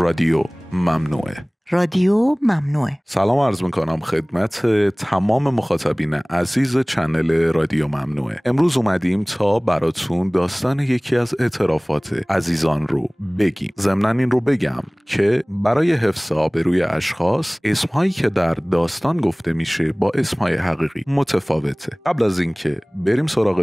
رادیو ممنوعه. رادیو ممنوعه. سلام عرض می‌کنم خدمت تمام مخاطبین عزیز channel رادیو ممنوعه. امروز اومدیم تا براتون داستان یکی از اعترافات عزیزان رو بگیم. ضمنا این رو بگم که برای حفظ آبروی اشخاص اسمهایی که در داستان گفته میشه با اسمهای حقیقی متفاوته. قبل از اینکه بریم سراغ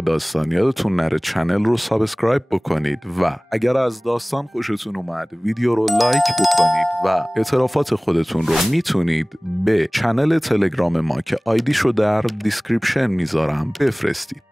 داستان یادتون نره channel رو subscribe بکنید و اگر از داستان خوشتون اومد ویدیو رو like بکنید و اعترافات خودتون رو می‌تونید به channel تلگرام ما که ID ش رو در description می‌ذارم بفرستید.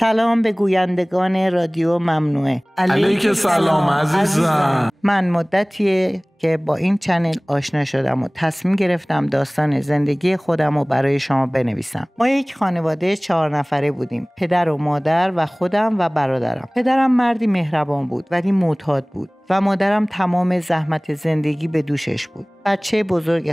سلام به گویندگان رادیو ممنوعه. علیک سلام عزیزم. من مدتیه که با این channel آشنا شدم و تصمیم گرفتم داستان زندگی خودم رو برای شما بنویسم. ما یک خانواده چهار نفره بودیم. پدر و مادر و خودم و برادرم. پدرم مردی مهربان بود ولی معتاد بود و مادرم تمام زحمت زندگی به دوشش بود. بچه بزرگ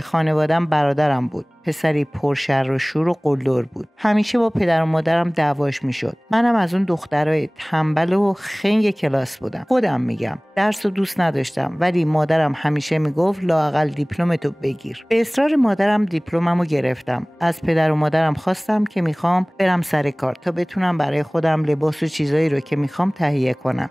خانوادم برادرم بود. پسری پرشر و شور و قلدر بود. همیشه با پدر و مادرم دعواش می‌شد. منم از اون دخترای تنبل و خنگ کلاس بودم. خودم میگم درس و دوست نداشتم ولی مادرم همیشه می‌گفت لاقل دیپلمتو بگیر. به اصرار مادرم دیپلممو گرفتم. از پدر و مادرم خواستم که می‌خوام برم سر کار تا بتونم برای خودم لباس و چیزایی رو که می‌خوام تهیه کنم.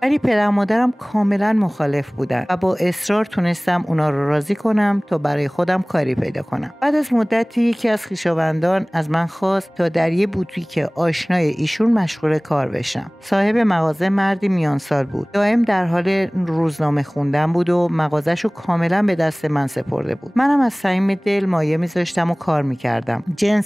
ولی پدر و مادرم کاملا مخالف بودن و با اصرار تونستم اونا رو راضی کنم تا برای خودم کاری پیدا کنم. بعد از مدتی یکی از خویشاوندان از من خواست تا در یه بوتیک آشنای ایشون مشغول کار بشم. صاحب مغازه مردی میان سال بود. دائم در حال روزنامه خوندن بود و مغازش رو کاملا به دست من سپرده بود. منم از صمیم دل مایه میذاشتم و کار می‌کردم. جنس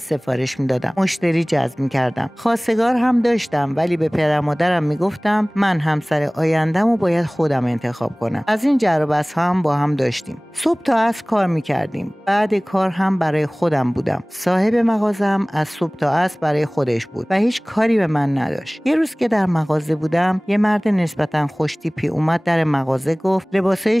سفارش می‌دادم. مشتری جذب می‌کردم. خواستگار هم داشتم ولی به پدر مادرم می‌گفتم من همسر آیندم و باید خودم انتخاب کنم. از این جر و هم با هم داشتیم. صبح تا از کار می‌کردیم. بعد کار هم برای خودم بودم. صاحب مغازم از صبح تا عصر برای خودش بود و هیچ کاری به من نداشت. یه روز که در مغازه بودم یه مرد نسبتا خوشتیپی اومد در مغازه گفت لباسای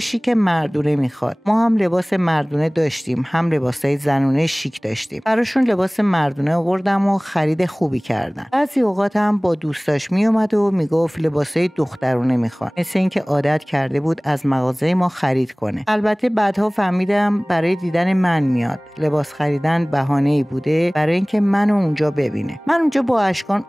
شیک مردونه می‌خواد. ما هم لباس مردونه داشتیم هم لباسای زنونه شیک داشتیم. براشون لباس مردونه آوردم و خرید خوبی کردن. بعضی اوقات هم با دوستاش میومد و می‌گفت لباسای دخترونه می‌خواد مثل اینکه عادت کرده بود از مغازه ما خرید کنه. البته بعدها فهمیدم برای دیدن من میاد. لباس خریدن بهانه ای بوده برای اینکه منو اونجا ببینه. من اونجا با اشکان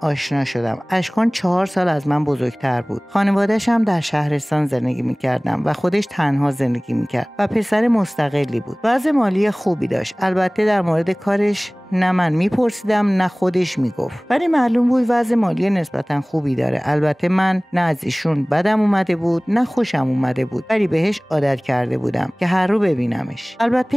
آشنا شدم. اشکان چهار سال از من بزرگتر بود. خانوادهش هم در شهرستان زندگی می‌کردم و خودش تنها زندگی می‌کرد. و پسر مستقلی بود. وضع مالی خوبی داشت. البته در مورد کارش نه من میپرسیدم نه خودش می‌گفت. ولی معلوم بود وضع مالی نسبتا خوبی داره. البته من نه از ایشون بدم اومده بود نه خوشم اومده بود. ولی بهش عادت کرده بودم که هر رو ببینمش. البته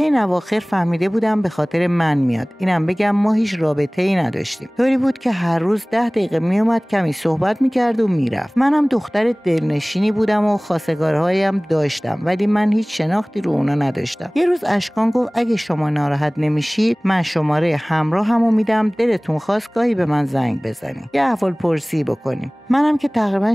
این اواخر فهمیده بودم به خاطر من میاد. اینم بگم ما هیچ رابطه ای نداشتیم. طوری بود که هر روز ده دقیقه میومد کمی صحبت می‌کرد و می‌رفت. منم دختر دلنشینی بودم و خواستگارهایم داشتم ولی من هیچ شناختی رو اونا نداشتم. یه روز اشکان گفت اگه شما ناراحت نمیشید من شماره همراه همو میدم. دلتون خواست گاهی به من زنگ بزنی. یه احوال پرسی بکنیم منم که تقریبا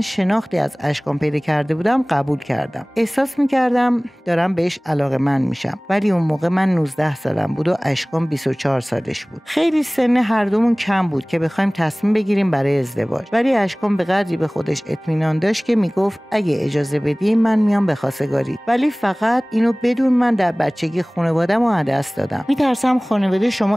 شناختی از اشکان پیدا کرده بودم قبول کردم. احساس می‌کردم دارم بهش علاقه من میشم. ولی اون موقع من 19 سالم بود و اشکان 24 سالش بود. خیلی سن هر دومون کم بود که بخوایم تصمیم بگیریم برای ازدواج. ولی اشکان به قدری به خودش اطمینان داشت که می‌گفت اگه اجازه بدی من میام به خواستگاری. ولی فقط اینو بدون من در بچگی خانوادم و دست دادم. میترسم خانواده شما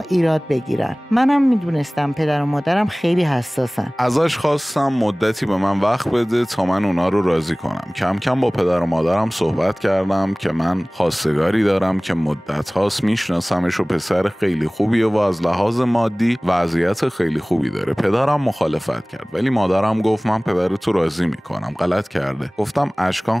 ایراد بگیرن. منم می‌دونستم پدر و مادرم خیلی حساسن. ازش خواستم مدتی به من وقت بده تا من اونا رو راضی کنم. کم کم با پدر و مادرم صحبت کردم که من خواستگاری دارم که مدت هاست میشناسمش و پسر خیلی خوبیه و از لحاظ مادی وضعیت خیلی خوبی داره. پدرم مخالفت کرد ولی مادرم گفت من پدر تو راضی می‌کنم. غلط کرده. گفتم اشکان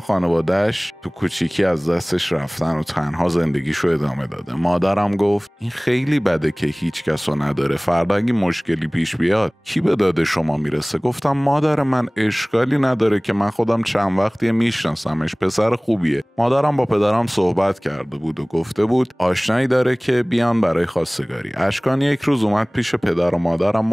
خانوادهش تو کوچیکی از دستش رفتن و تنها زندگیشو ادامه داده. مادرم گفت این خیلی بده که هیچ کس رو نداره. فردا اگه مشکلی پیش بیاد. کی به داده شما می‌رسه؟ گفتم مادر من اشکالی نداره که من خودم چند وقتی میشناسمش. پسر خوبیه. مادرم با پدرم صحبت کرده بود و گفته بود آشنایی داره که بیان برای خواستگاری. اشکان یک روز اومد پیش پدر و مادرم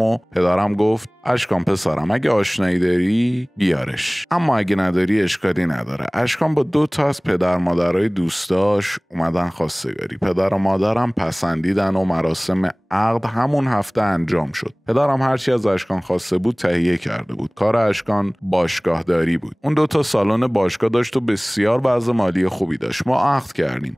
و پدرم گفت اشکان پسرم اگه آشنایی داری بیارش. اما اگه نداری اشکالی نداره. اشکان با دو تا از پدر مادرای دوستاش اومدن خواستگاری. پدر و مادرم پسندیدن و مراسم عقد همون هفته انجام شد. پدرم هرچی از اشکان خواسته بود تهیه کرده بود. کار اشکان باشگاهداری بود. اون دوتا سالن باشگاه داشت و بسیار بعض مالی خوبی داشت. ما عقد کردیم.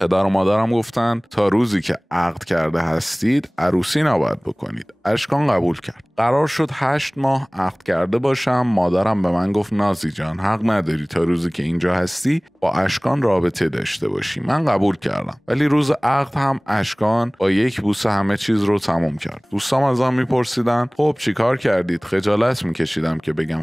پدر و مادرم گفتن تا روزی که عقد کرده هستید عروسی نباید بکنید. اشکان قبول کرد. قرار شد هشت ماه عقد کرده باشم. مادرم به من گفت نازی جان حق نداری تا روزی که اینجا هستی با اشکان رابطه داشته باشی. من قبول کردم ولی روز عقد هم اشکان با یک بوسه همه چیز رو تموم کرد. دوستام ازم میپرسیدن خب چیکار کردید؟ خجالت میکشیدم که بگم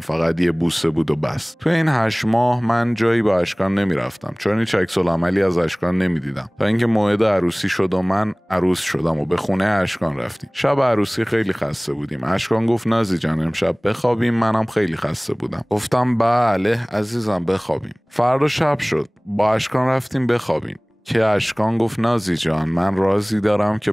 فقط یه بوسه بود و بس. تو این هشت ماه من جایی با اشکان نمی‌رفتم چون هیچ عکس عملی از اشکان نمی‌دیدم. تا اینکه موعد عروسی شد و من عروس شدم و به خونه اشکان رفتیم. شب عروسی خیلی خسته بودیم. اشکان گفت نازی جان امشب بخوابیم. منم خیلی خسته بودم. گفتم بله عزیزم بخوابیم. فردا شب شد. با اشکان رفتیم بخوابیم. که اشکان گفت نازی جان من رازی دارم که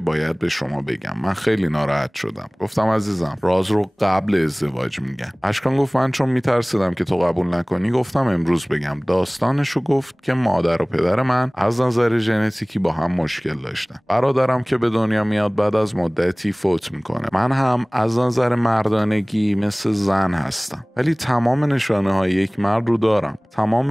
باید به شما بگم. من خیلی ناراحت شدم. گفتم عزیزم راز رو قبل ازدواج میگن. اشکان گفت من چون میترسیدم که تو قبول نکنی گفتم امروز بگم. داستانشو گفت که مادر و پدر من از نظر ژنتیکی با هم مشکل داشتن. برادرم که به دنیا میاد بعد از مدتی فوت می‌کنه. من هم از نظر مردانگی مثل زن هستم. ولی تمام نشانه های یک مرد رو دارم. تمام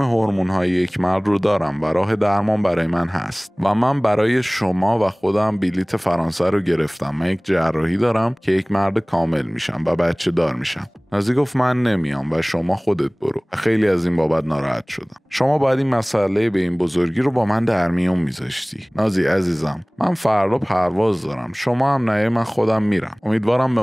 هورمون های یک مرد رو دارم و راه درمان برای من هست. و من برای شما و خودم بلیت فرانسه رو گرفتم. من یک جراحی دارم که یک مرد کامل میشم و بچه دار میشم. نازی گفت من نمیام و شما خودت برو. خیلی از این بابت ناراحت شدم. شما باید این مسئله به این بزرگی رو با من در میون میذاشتی. نازی عزیزم من فردا پرواز دارم. شما هم نه من خودم میرم. امیدوارم به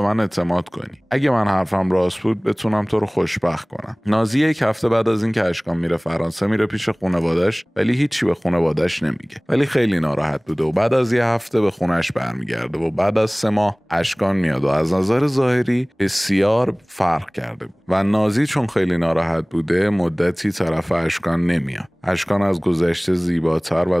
من اعتماد کنی. اگه من حرفم راست بود بتونم تو رو خوشبخت کنم. نازی یک هفته بعد از اینکه اشکان میره فرانسه میره پیش خانوادش ولی هیچی به خانوادش نمیگه. ولی خیلی ناراحت بوده و بعد از یه هفته به خونش برمیگرده و بعد از سه ماه اشکان میاد و از نظر ظاهری بسیار فرق کرده بود. و نازی چون خیلی ناراحت بوده مدتی طرف اشکان نمیاد. اشکان از گذشته زیباتر و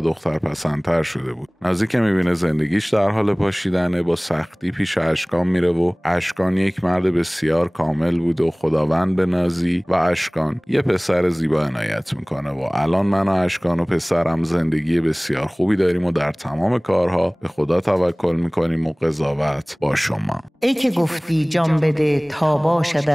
دختر پسندتر شده بود. نازی که می‌بینه زندگیش در حال پاشیدنه با سختی پیش اشکان میره و اشکان یک مرد بسیار کامل بود و خداوند به نازی و اشکان یه پسر زیبا عنایت می‌کنه و الان من و اشکان و پسرم زندگی بسیار خوبی داریم و در تمام کارها به خدا توکل می‌کنیم و قضاوت با شما. ای که گفتی جان بده تا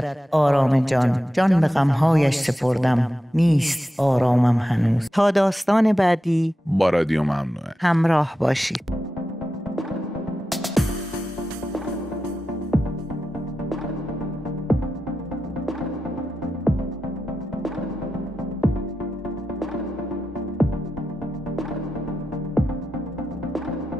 باشدت آرام جان. جان به غمهایش سپردم. نیست آرامم هنوز. تا داستان بعدی. با رادیو ممنوعه همراه باشید.